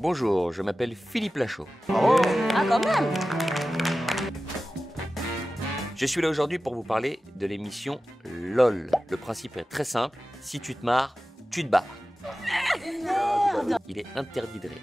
Bonjour, je m'appelle Philippe Lachaud. Ah, quand même Je suis là aujourd'hui pour vous parler de l'émission LOL. Le principe est très simple, si tu te marres, tu te barres. Il est interdit de rire.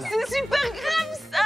C'est super grave ça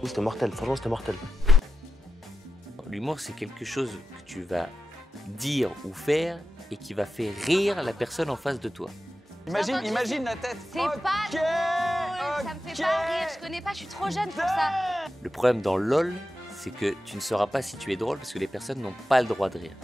Oh, c'était mortel, franchement c'était mortel. L'humour, c'est quelque chose que tu vas dire ou faire et qui va faire rire la personne en face de toi. Imagine, imagine la tête. C'est pas drôle, ça me fait pas rire, je connais pas, je suis trop jeune pour ça. Le problème dans LOL, c'est que tu ne sauras pas si tu es drôle parce que les personnes n'ont pas le droit de rire.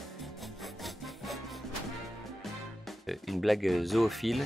Euh, Une blague zoophile.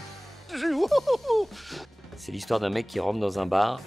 C'est l'histoire d'un mec qui rentre dans un bar.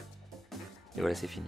Et voilà, c'est fini.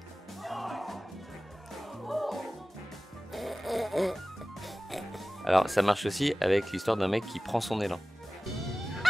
Alors, ça marche aussi avec l'histoire d'un mec qui prend son élan.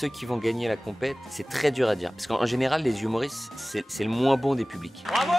Ceux qui vont gagner la compète, c'est très dur à dire. Parce qu'en en général, les humoristes, c'est c'est le moins bon des publics. Bravo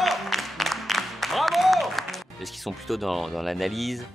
Bravo Parce qu'ils sont plutôt dans, dans l'analyse.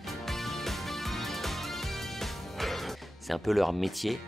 C'est un peu leur métier.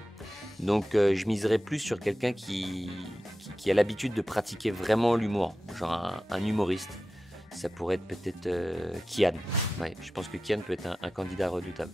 Donc euh, je miserais plus sur quelqu'un qui, qui, qui a l'habitude de pratiquer vraiment l'humour. Genre un, un humoriste. Ça pourrait être peut-être euh, Kian. Je pense que Kian peut être un, candidat redoutable.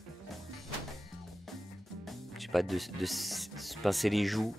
Je sais pas, de, de se pincer les joues,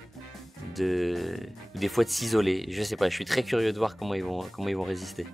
de, ou des fois de s'isoler. Je sais pas, je suis très curieux de voir comment ils vont, comment ils vont résister.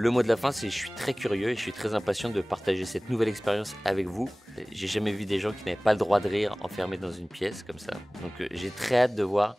Le mot de la fin, c'est je suis très curieux et je suis très impatient de partager cette nouvelle expérience avec vous. J'ai jamais vu des gens qui n'avaient pas le droit de rire enfermés dans une pièce comme ça. Donc euh, j'ai très hâte de voir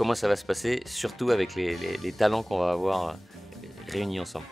comment ça va se passer, surtout avec les, les- les talents qu'on va avoir euh, réunis ensemble.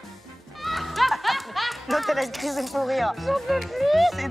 L'autre, elle a une crise de fou rire. J'en peux plus